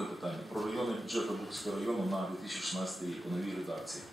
Друге питання про районний бюджет Обухівського району на 2016 рік у новій редакції.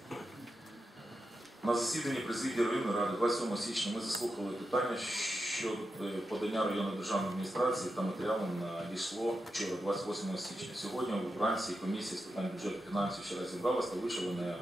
На засіданні президії районної ради 27 січня ми заслухали питання щодо е, подання районної державної адміністрації та матеріалом надійшло вчора, 28 січня. Сьогодні вранці комісія з питань бюджету фінансів ще раз зібралася та вичавлені е,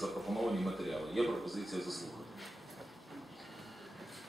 запропоновані матеріали. Є пропозиція заслухати.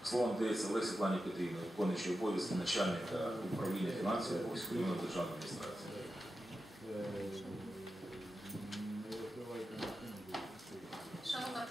Слово надається Олесі Світлані Петрівні, виконуючий обов'язки начальника управління фінансів районної державної адміністрації.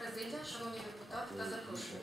Президія, шановні депутати та запрошені.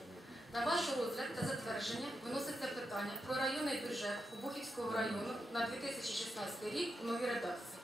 На ваш розгляд та затвердження виноситься питання про районний бюджет Обухівського району на 2016 рік у новій редакції.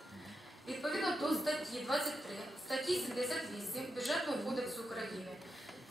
Відповідно до статті 23, статті 78 Бюджетного кодексу України,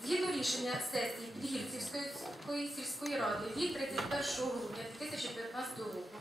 згідно рішення сесії Підгірцівської сільської ради від 31 грудня 2015 року,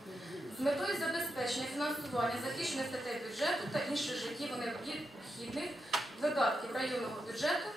з метою забезпечення фінансування захищених статей бюджету та інших життєво необхідних видатків районного бюджету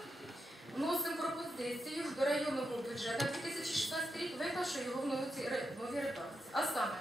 вносимо пропозицію до районного бюджету 2016 рік, виклавши його в новій ре- редакції. А саме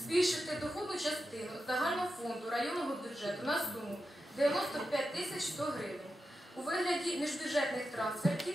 збільшити доходну частину загального фонду районного бюджету на суму 95 тисяч 100 гривень у вигляді міжбюджетних трансфертів,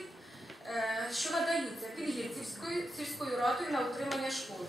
е, що надаються Підгірцівською сільською радою на утримання школи.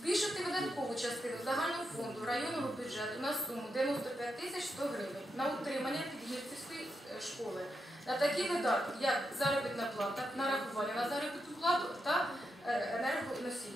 Збільшити видаткову частину загального фонду районного бюджету на суму 95 тисяч 100 гривень на утримання Підгірцівської е, школи на такі видатки, як заробітна плата, нарахування на заробітну плату та е, енергоносії.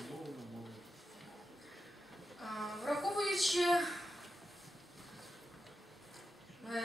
Враховуючи е,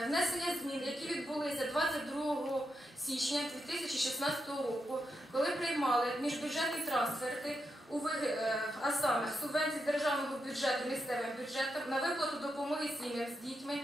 внесення змін, які відбулися 22 січня 2016 року, коли приймали міжбюджетні трансферти, е, а саме субвенції державного бюджету місцевим бюджетам на виплату допомоги сім'ям з дітьми,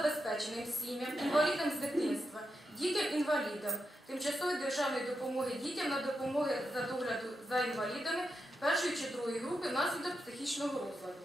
малозабезпеченим сім'ям, інвалідам з дитинства, дітям-інвалідам, тимчасової державної допомоги дітям на допомоги за догляду за інвалідами першої чи другої групи внаслідок психічного розладу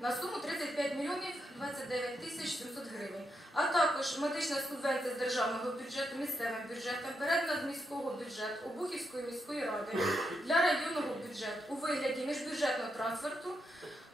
на суму 35 мільйонів 29 тисяч 700 гривень, а також медична субвенція з державного бюджету місцевим бюджетом передана з міського бюджету Обухівської міської ради для районного бюджету у вигляді міжбюджетного трансферту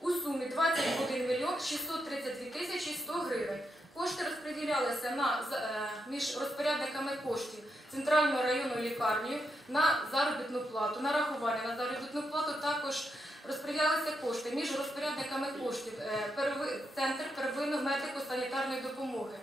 у сумі 21 мільйон 632 тисячі 100 гривень. Кошти розподілялися на е, між розпорядниками коштів центральною районною лікарнею на заробітну плату, на рахування на заробітну плату також розподілялися кошти між розпорядниками коштів е, центр первинної медико-санітарної допомоги,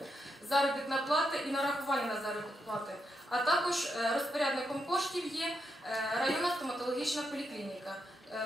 заробітна плата і нарахування на заробітну плату. А також е, розпорядником коштів є районна стоматологічна поліклініка.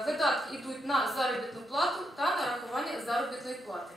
Видатки йдуть на заробітну плату та нарахування заробітної плати.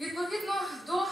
Відповідно до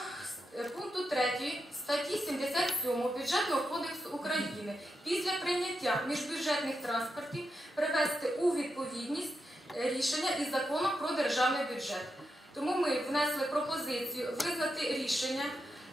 пункту 3 статті 77 Бюджетного кодексу України після прийняття міжбюджетних транспортів привести у відповідність е, рішення із законом про державний бюджет. Тому ми внесли пропозицію визнати рішення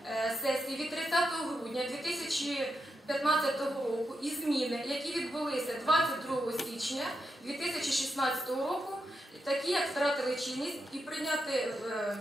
е, сесії від 30 грудня 2015 року і зміни, які відбулися 22 січня 2016 року, такі як втратили чинність, і прийняти е,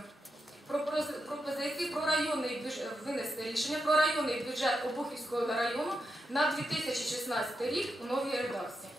пропозиції про районний бюджет, винести рішення про районний бюджет Обухівського району на 2016 рік у новій редакції.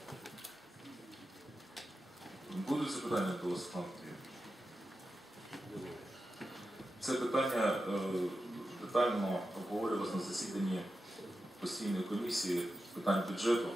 Будуть запитання до Світлани Петрівни? Це питання е, детально обговорювалося на засіданні постійної комісії питань бюджету.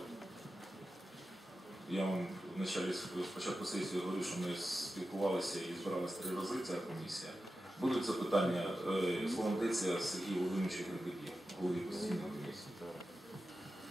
Я вам в началі спочатку сесії говорив, що ми спілкувалися і збиралися три рази ця комісія. Будуть запитання, е, словом йдеться Сергій Володимирович Григорій, голові постійної комісії.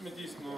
Ми дійсно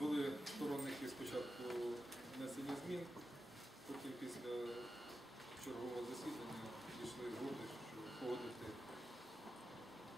були сторонники спочатку внесення змін, потім після чергового засідання дійшли згоди, що погодити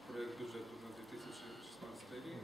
проєкт бюджету на 2016 рік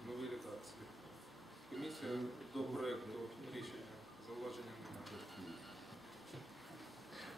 в новій редакції. Комісія до проєкту рішення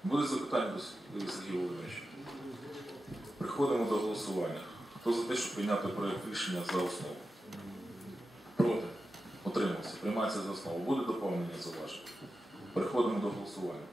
Будуть запитання до Сергія Володимировича? Приходимо до голосування. Хто за те, щоб прийняти проєкт рішення за основу? Проти? Утримався. Приймається за основу. Буде доповнення зауваження? Переходимо до голосування.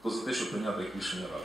Хто за те, щоб прийняти як рішення ради?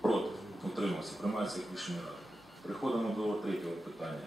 Проти? Утримався. Приймається як рішення ради. Переходимо до третього питання.